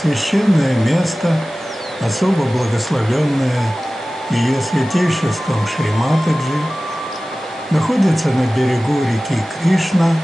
Священное место, особо благословенное ее святейшеством Шриматаджи, находится на берегу реки Кришна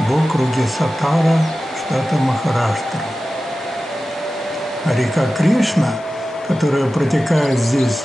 в округе Сатара, штата Махараштра. А река Кришна, которая протекает здесь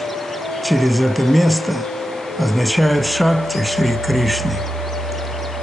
через это место, означает Шакти Шри Кришны.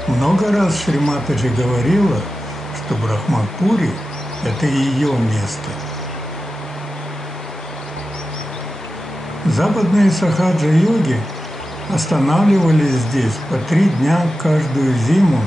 Много раз Шриматаджи говорила, что Брахмапури – это ее место. Западные сахаджа-йоги останавливались здесь по три дня каждую зиму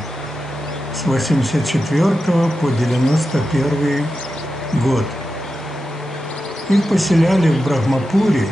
с 84 по 91 год. Их поселяли в Брахмапуре,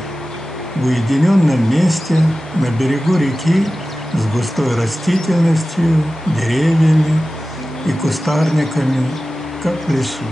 в уединенном месте на берегу реки с густой растительностью, деревьями и кустарниками, как в лесу.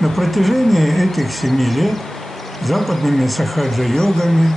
На протяжении этих семи лет западными сахаджа-йогами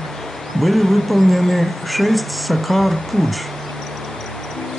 были выполнены шесть сакар-пудж.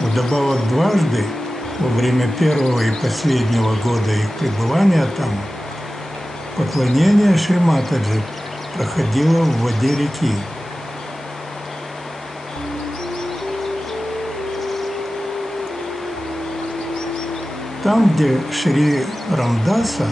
Вдобавок дважды во время первого и последнего года их пребывания там поклонение Шриматаджи проходило в воде реки. Там, где Шри Рамдаса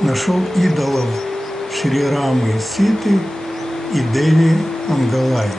нашел идолов Шри Рамы Ситы и Деви Ангалай.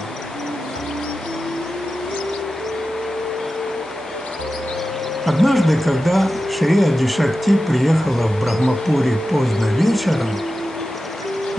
Однажды, когда Шри Адишакти приехала в Брахмапури поздно вечером,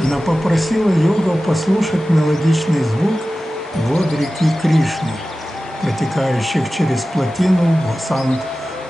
она попросила йогов послушать мелодичный звук вод реки Кришны, протекающих через плотину Васант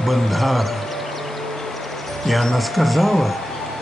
Бандхара. И она сказала,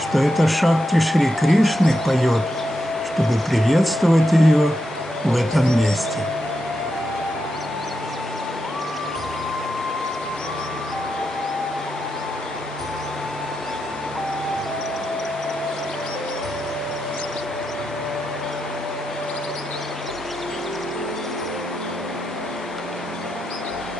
что это Шакти Шри Кришны поет, чтобы приветствовать ее в этом месте.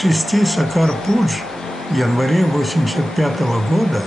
Шести Сакар Пудж в январе 1985 года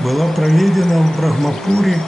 была проведена в Брахмапуре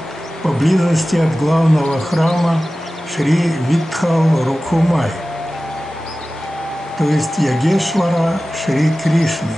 поблизости от главного храма Шри Витхал Рукхумай, то есть Ягешвара Шри Кришны.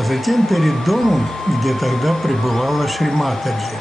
А затем перед домом, где тогда пребывала Шриматаджи.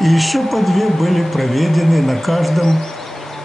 И еще по две были проведены на каждом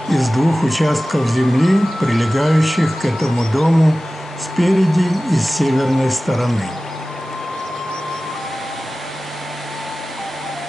из двух участков земли, прилегающих к этому дому спереди и с северной стороны.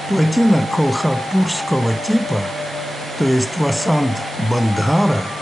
Плотина колхапурского типа, то есть Васант Бандхара,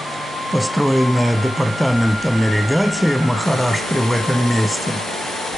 построенная департаментом ирригации Махараштры в этом месте,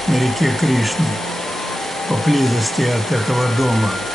на реке Кришны, поблизости от этого дома,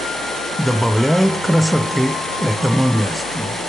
добавляет красоты этому месту.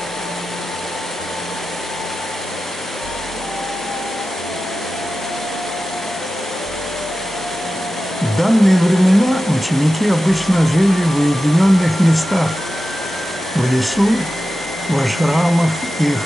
данные времена ученики обычно жили в уединенных местах, в лесу, в ашрамах их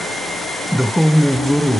духовных гуру.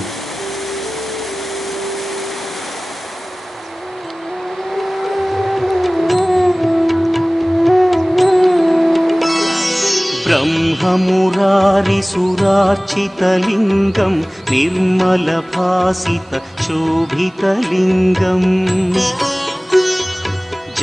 ब्रह्ममुरारिसुरार्चितलिङ्गं निर्मलभासितशोभितलिङ्गम्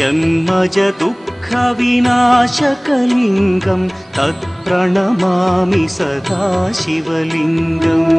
जन्मज दुःखविनाशकलिङ्गं तत्प्रणमामि सदा शिवलिङ्गम्।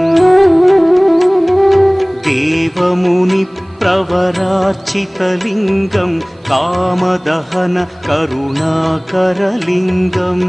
देवमुनिप्रवरार्चितलिङ्गं कामदहन करुणाकरलिङ्गम्।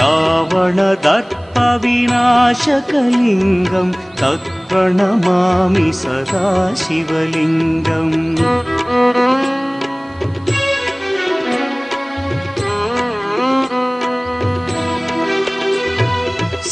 रावणदर्प पापविनाशकलिङ्गं तत्प्रणमामि सदा शिवलिङ्गम्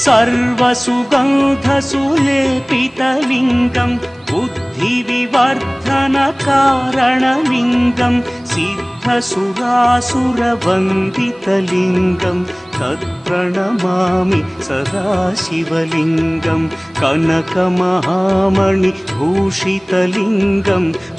सर्वसुगन्धसुलेपितिङ्गम् बुद्धिविवर्धनकारणलिङ्गम् सिद्धसुरासुरवन्दितलिङ्गं तत्प्रणमामि सदा शिवलिङ्गं कनकमहामणिभूषितलिङ्गं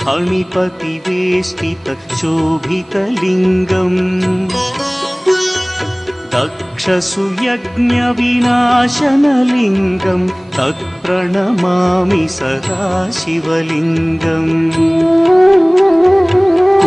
फणिपतिवेष्टितशोभितलिङ्गम् दक्षसुयज्ञविनाशनलिङ्गं तत्प्रणमामि सदा शिवलिङ्गम्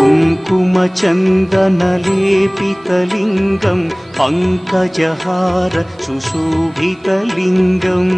कुङ्कुमचन्दनलेपितलिङ्गं पङ्कजहार सुशोभितलिङ्गम्।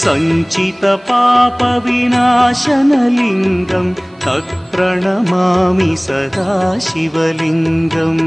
सञ्चितपापविनाशनलिङ्गं तत्प्रणमामि सदा शिवलिङ्गम्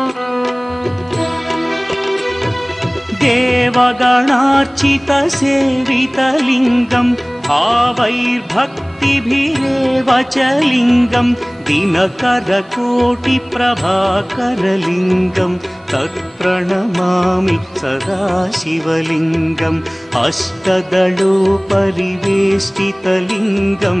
गणार्चितसेवितलिङ्गं भावैर्भक्तिभिरेव च लिङ्गं दिनकरकोटिप्रभाकरलिङ्गं तत्प्रणमामि सदाशिवलिङ्गम् अष्टदलोपरिवेष्टितलिङ्गं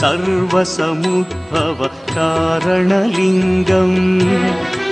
सर्वसमुद्भवकारणलिङ्गम्।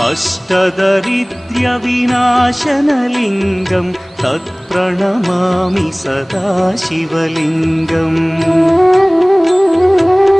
अष्टदरिद्र्यविनाशनलिङ्गं तत्प्रणमामि सदा शिवलिङ्गम्।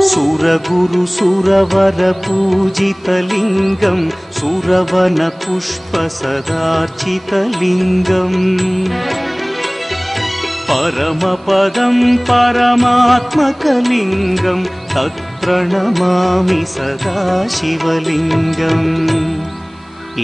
सुरगुरुसुरवरपूजितलिङ्गं सुरवनपुष्पसदार्चितलिङ्गम्। परमपदं परमात्मकलिङ्गं तत्प्रणमामि सदा शिवलिङ्गम्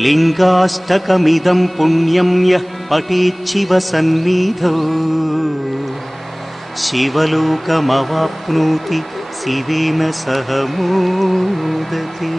लिङ्गाष्टकमिदं पुण्यं यः पठेच्छिवसन्निधौ शिवलोकमवाप्नोति शिवेन सह मोदते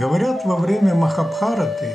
Говорят, во время Махабхараты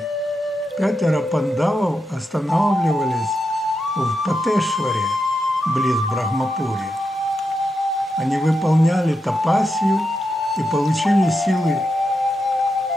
пятеро пандавов останавливались в Патешваре, близ Брахмапури. Они выполняли тапасию и получили силы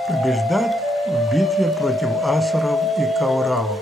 побеждать в битве против асуров и кауравов.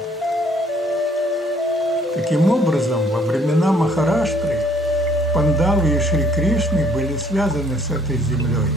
Таким образом, во времена Махараштры пандавы и Шри Кришны были связаны с этой землей.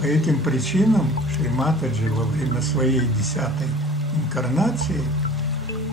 По этим причинам Шри Матаджи во время своей десятой инкарнации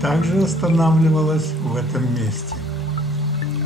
также останавливалась в этом месте.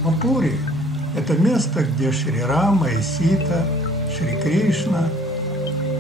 Мапури – это место, где Шри Рама и Сита, Шри Кришна,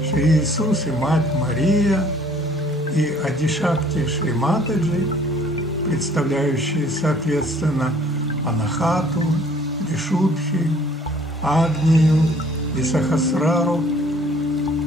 Шри Иисус и Мать Мария и Адишакти Шри Матаджи, представляющие, соответственно, Анахату, Вишудхи, Агнию и Сахасрару,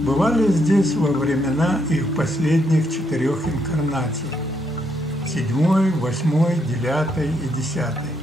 бывали здесь во времена их последних четырех инкарнаций – седьмой, восьмой, девятой и десятой.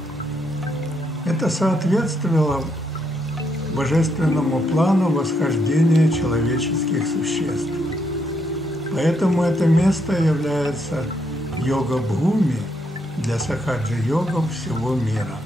Это соответствовало божественному плану восхождения человеческих существ. Поэтому это место является йога-бхуми для сахаджа-йогов всего мира.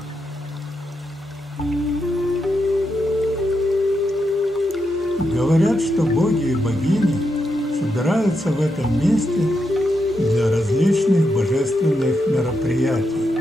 Говорят, что боги и богини собираются в этом месте для различных божественных мероприятий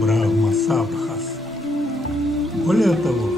Брахма-сабхас. Более того,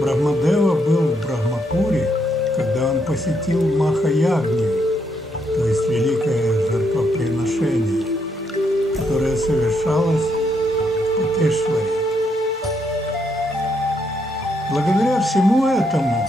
Брахмадева был в Брахмапуре, когда он посетил Махаягнию, то есть великое жертвоприношение, которое совершалось в Патешваре. Благодаря всему этому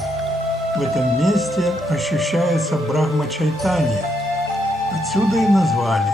в этом месте ощущается Брахма Чайтанья, отсюда и название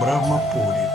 Брахмапури.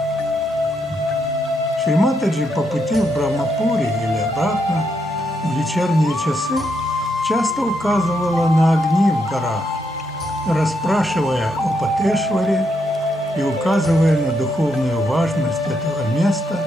Шриматаджи по пути в Брахмапури или обратно в вечерние часы часто указывала на огни в горах, расспрашивая о Патешваре и указывая на духовную важность этого места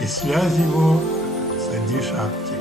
и связь его с Адишакти.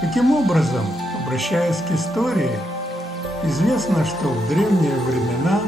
Таким образом, обращаясь к истории, известно, что в древние времена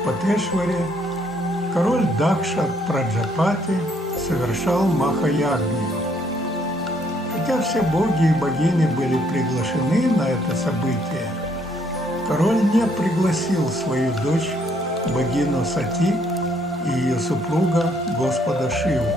в Патешваре король Дакша Праджапати совершал Махаягнию. Хотя все боги и богини были приглашены на это событие, король не пригласил свою дочь, богиню Сати и ее супруга Господа Шиву.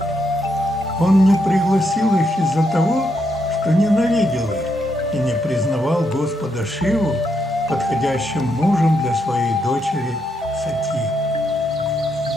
Он не пригласил их из-за того, что ненавидел их и не признавал Господа Шиву подходящим мужем для своей дочери Сати.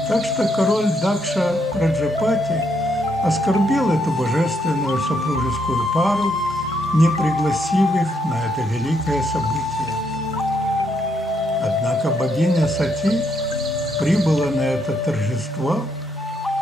Так что король Дакша Раджапати оскорбил эту божественную супружескую пару, не пригласив их на это великое событие. Однако богиня Сати прибыла на это торжество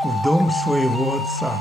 в дом своего отца.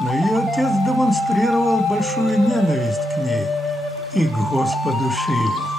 Но ее отец демонстрировал большую ненависть к ней и к Господу Шиве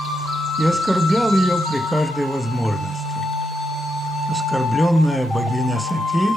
и оскорблял ее при каждой возможности. Оскорбленная богиня Сати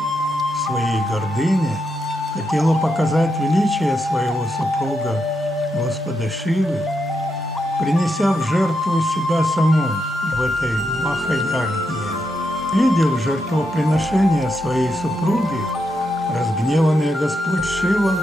своей гордыне хотела показать величие своего супруга Господа Шивы, принеся в жертву себя саму в этой Махаягне. Видев жертвоприношение своей супруги, разгневанный Господь Шива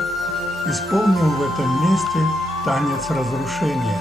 исполнил в этом месте танец разрушения,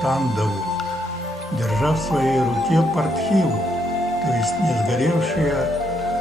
Тандаву, держа в своей руке Партхиву, то есть не сгоревшие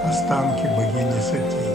останки богини Сати.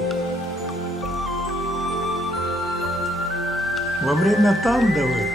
Во время Тандавы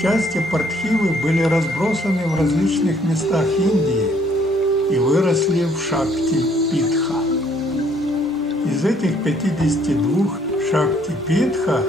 части Партхивы были разбросаны в различных местах Индии и выросли в Шакти Питха. Из этих 52 Шакти Питха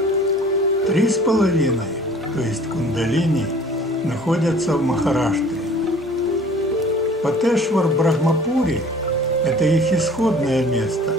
три с половиной, то есть кундалини, находятся в Махараште. Патешвар Брахмапури – это их исходное место,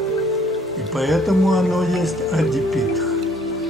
и поэтому оно есть Адипитх,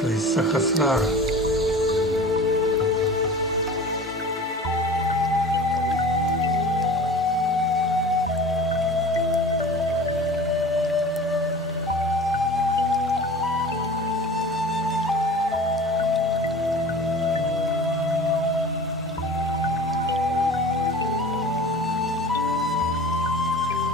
то есть Сахасрара.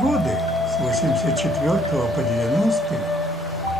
Годы, с 84 по 90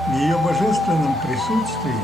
в ее божественном присутствии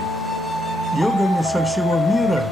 йогами со всего мира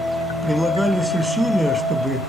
прилагались усилия, чтобы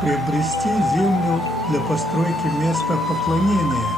приобрести землю для постройки места поклонения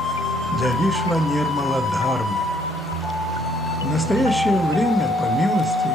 для Вишва Нирмала Дхармы. В настоящее время, по милости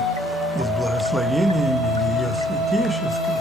и с благословениями ее святейшества,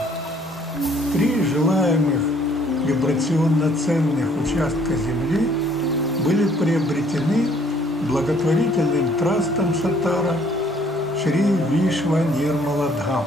три желаемых вибрационно ценных участка земли были приобретены благотворительным трастом Сатара Шри Вишва Нирмала Дхам.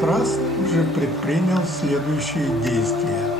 Траст уже предпринял следующие действия.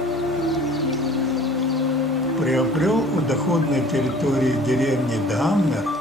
Приобрел у доходной территории деревни Дамнер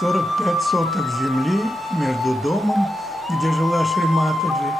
45 соток земли между домом, где жила Шриматаджи,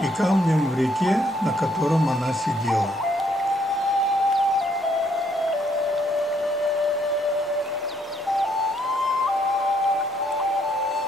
и камнем в реке, на котором она сидела.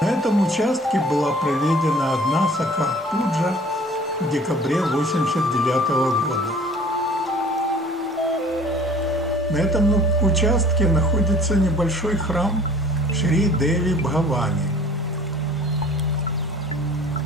На этом участке была проведена одна Сакар-Пуджа в декабре 89 года. На этом участке находится небольшой храм Шри Деви Бхавани.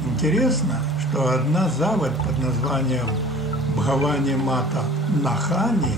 Интересно, что одна заводь под названием Бхавани Мата Нахани,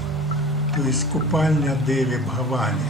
то есть купальня Деви Бхавани,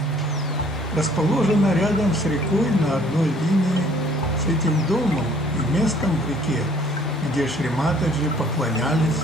расположена рядом с рекой на одной линии с этим домом и местом в реке, где Шриматаджи поклонялись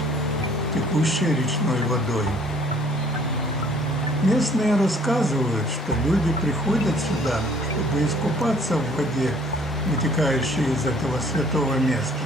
текущей речной водой. Местные рассказывают, что люди приходят сюда, чтобы искупаться в воде, вытекающей из этого святого места,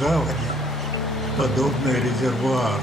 заводи, подобной резервуару.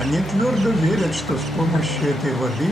Они твердо верят, что с помощью этой воды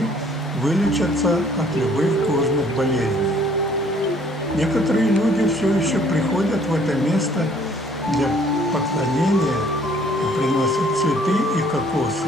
вылечатся от любых кожных болезней. Некоторые люди все еще приходят в это место для поклонения и приносят цветы и кокосы.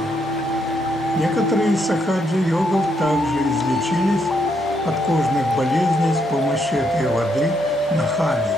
Некоторые из сахаджи-йогов также излечились от кожных болезней с помощью этой воды на хане.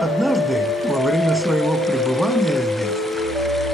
Однажды, во время своего пребывания здесь,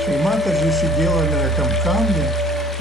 Шримата же сидела на этом камне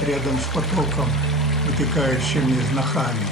рядом с потоком, вытекающим из Нахани.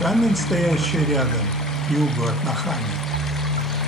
Камень, стоящий рядом, к югу от Нахани,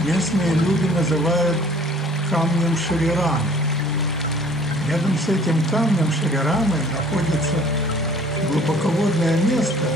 местные люди называют камнем Шрирамы. Рядом с этим камнем Шрирамы находится глубоководное место,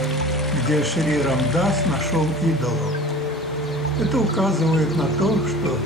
где Шри Рамдас нашел идолов. Это указывает на то, что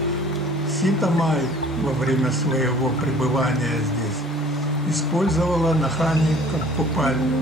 Ситамай во время своего пребывания здесь использовала Нахани как купальню.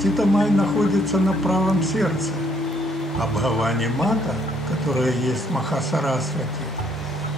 Ситамай находится на правом сердце, а Бхавани Мата, которая есть Махасарасвати,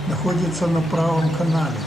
находится на правом канале,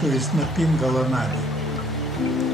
то есть на Пингаланаре.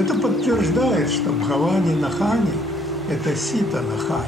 Это подтверждает, что Бхавани Нахани – это Сита Нахани.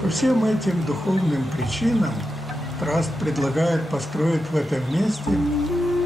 По всем этим духовным причинам Траст предлагает построить в этом месте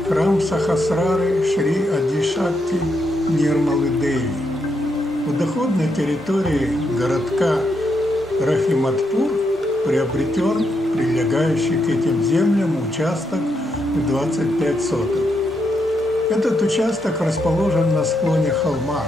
храм Сахасрары Шри Адишакти Нирмалы Деви. У доходной территории городка Рахиматпур приобретен прилегающий к этим землям участок в 25 соток. Этот участок расположен на склоне холма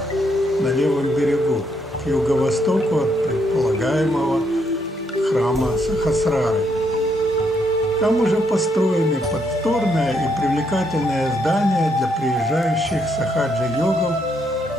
на левом берегу, к юго-востоку от предполагаемого храма Сахасрары. Там уже построены подторное и привлекательное здание для приезжающих сахаджи-йогов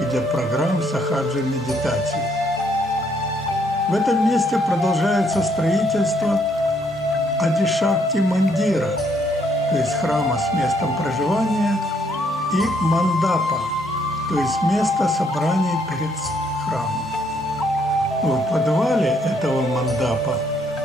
и для программ сахаджи-медитации. В этом месте продолжается строительство Адишакти Мандира, то есть храма с местом проживания – и мандапа, то есть место собраний перед храмом. В подвале этого мандапа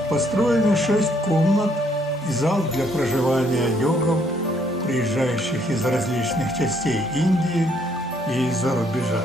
построены шесть комнат и зал для проживания йогов, приезжающих из различных частей Индии и из-за рубежа.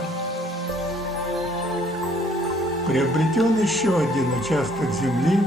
Приобретен еще один участок земли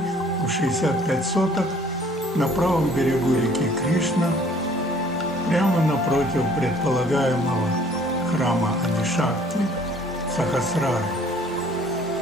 в 65 соток на правом берегу реки Кришна – прямо напротив предполагаемого храма Адишакти Сахасрары.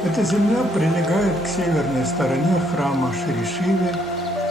Эта земля прилегает к северной стороне храма Шришиве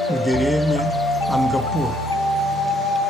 в деревне Ангапур.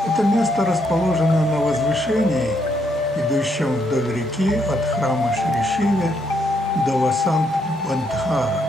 Это место расположено на возвышении, идущем вдоль реки от храма Шришиве до Васант-Бандхара.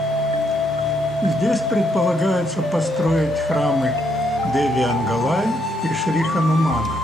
Здесь предполагается построить храмы Деви Ангалай и Шри Ханумана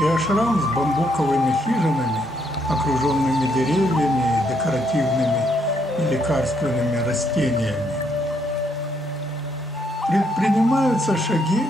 и ашрам с бамбуковыми хижинами, окруженными деревьями и декоративными и лекарственными растениями. Предпринимаются шаги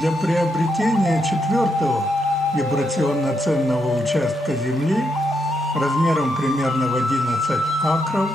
для приобретения четвертого вибрационно ценного участка земли размером примерно в 11 акров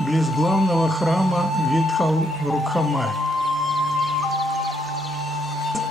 близ главного храма Витхал в Рукхамай.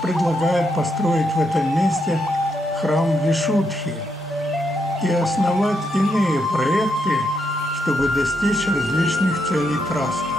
Предлагает построить в этом месте храм Вишудхи и основать иные проекты, чтобы достичь различных целей траста.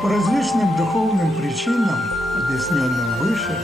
По различным духовным причинам, объясненным выше,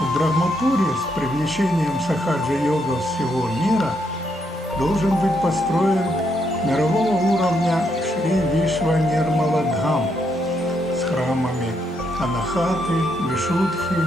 в Брахмапуре с привлечением сахаджа-йога всего мира должен быть построен мирового уровня Шри Вишва Нирмаладхам с храмами Анахаты, Вишудхи,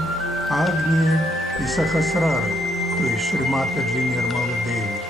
Агнии и Сахасрары, то есть Шримата Джинирмаладеви.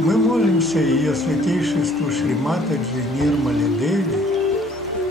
Мы молимся ее святейшеству Шриматаджи Нирмали Деви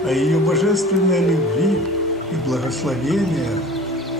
о ее божественной любви и благословения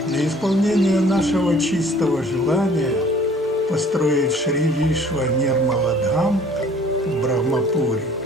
для исполнения нашего чистого желания построить Шри Вишва Нирмаладхам в Брахмапуре.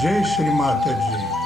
Джей Шри Матаджи.